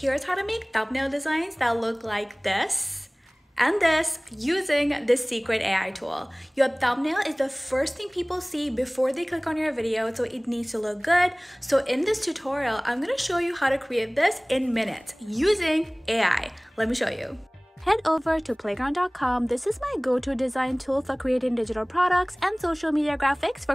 Here's how to make thumbnail designs that look like this and this using this secret AI tool. Your thumbnail is the first thing people see before they click on your video, so it needs to look good. So in this tutorial, I'm gonna show you how to create this in minutes using AI. Let me show you. Head over to playground.com. This is my go-to design tool for creating digital products and social media graphics for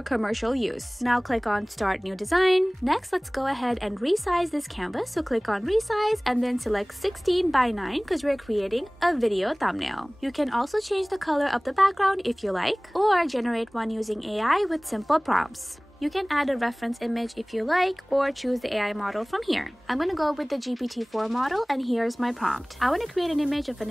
commercial use. Now click on start new design. Next, let's go ahead and resize this canvas. So click on resize and then select 16 by 9 because we're creating a video thumbnail. You can also change the color of the background if you like or generate one using AI with simple prompts. You can add a reference image if you like or choose the AI model from here. I'm going to go with the GPT-4 model and here's my prompt. I want to create an image of an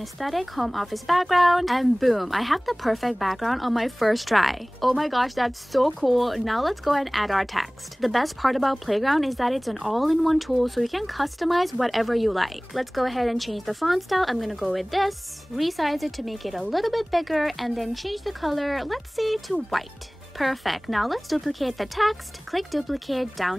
aesthetic home office background and boom, I have the perfect background on my first try. Oh my gosh, that's so cool. Now let's go and add our text. The best part about Playground is that it's an all-in-one tool so you can customize whatever you like. Let's go ahead and change the font style. I'm going to go with this, resize it to make it a little bit bigger and then change the color, let's say to white. Perfect. Now let's duplicate the text. Click duplicate down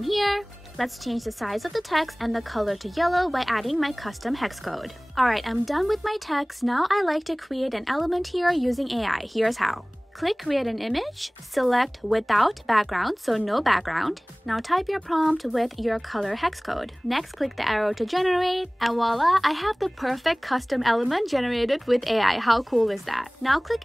here. Let's change the size of the text and the color to yellow by adding my custom hex code. Alright, I'm done with my text. Now I like to create an element here using AI. Here's how. Click create an image, select without background, so no background. Now type your prompt with your color hex code. Next click the arrow to generate and voila, I have the perfect custom element generated with AI. How cool is that? Now click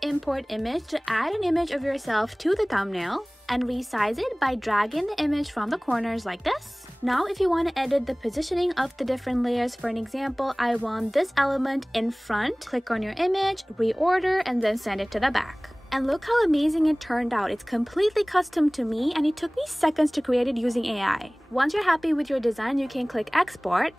import image to add an image of yourself to the thumbnail and resize it by dragging the image from the corners like this. Now if you want to edit the positioning of the different layers, for an example, I want this element in front, click on your image, reorder, and then send it to the back. And look how amazing it turned out. It's completely custom to me and it took me seconds to create it using AI. Once you're happy with your design, you can click export.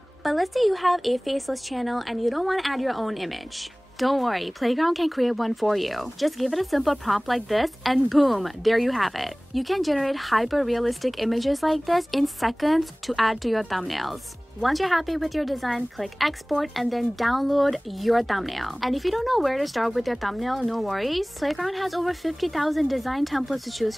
But let's say you have a faceless channel and you don't want to add your own image. Don't worry, Playground can create one for you. Just give it a simple prompt like this and boom, there you have it. You can generate hyper-realistic images like this in seconds to add to your thumbnails. Once you're happy with your design, click export and then download your thumbnail. And if you don't know where to start with your thumbnail, no worries. Playground has over 50,000 design templates to choose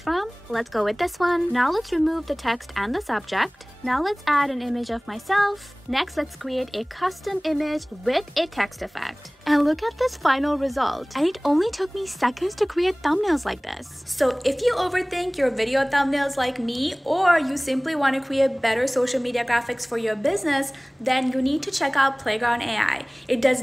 from. Let's go with this one. Now let's remove the text and the subject. Now let's add an image of myself. Next, let's create a custom image with a text effect. And look at this final result. And it only took me seconds to create thumbnails like this. So if you overthink your video thumbnails like me, or you simply want to create better social media graphics for your business, then you need to check out Playground AI. It does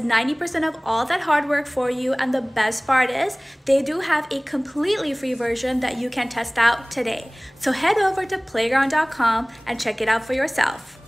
90% of all that hard work for you. And the best part is they do have a completely free version that you can test out today. So head over to playground.com and check it out for yourself.